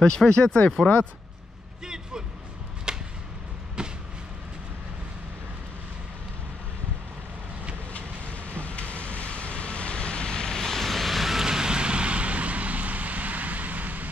Dar și fă și ți-ai furat? Ți-i fur.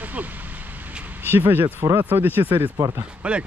Ascult, Și făceți furat sau de ce săriți poarta? Oleg,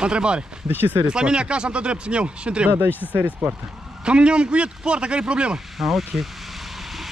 o întrebare. De ce săriți La mine poarta? acasă am dat drept în eu și întreb. Da, dar de ce săriți poarta? Cam ne-am cuiet cu poarta, care e problema? Ah, ok.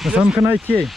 Înseamnă că n-ai chei.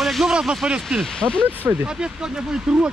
Oleg, nu vreau să mă spălesc pe tine. A, păi nu-ți făi de. Aveți tot nevoie de roc,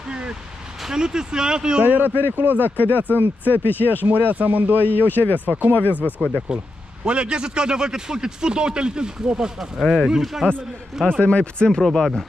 că nu te să asta eu... Dar era periculos dacă cădeați în țepi și ea și mureați amândoi, eu ce aveți să fac? Cum aveți să vă scot de acolo? Oleg, ia să-ți caut nevoie că îți spun că îți fut două televiziuni cu opa asta. E, Nu nu, jucai asta, nimeni. asta e mai puțin probabil.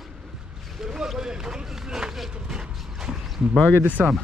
Bagă de seamă.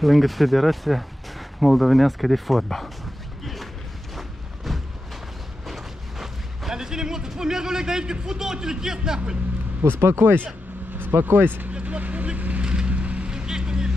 Lângă Federația Moldovenească de Fotbal. Dar de cine mult, îți spun, mergi Oleg de aici că îți fut două televiziuni, nahui. Успокойся, успокойся. Este la public. Ești în ești.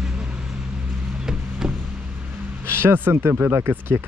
Ce se întâmplă dacă îți chec?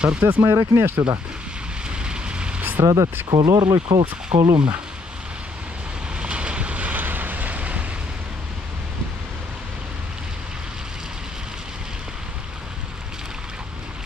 S-ar putea să mai răcnești odată. Strada tricolorului colț cu columna.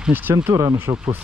Nici centura nu și-a pus.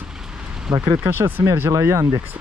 Dar cred că așa se merge la Yandex.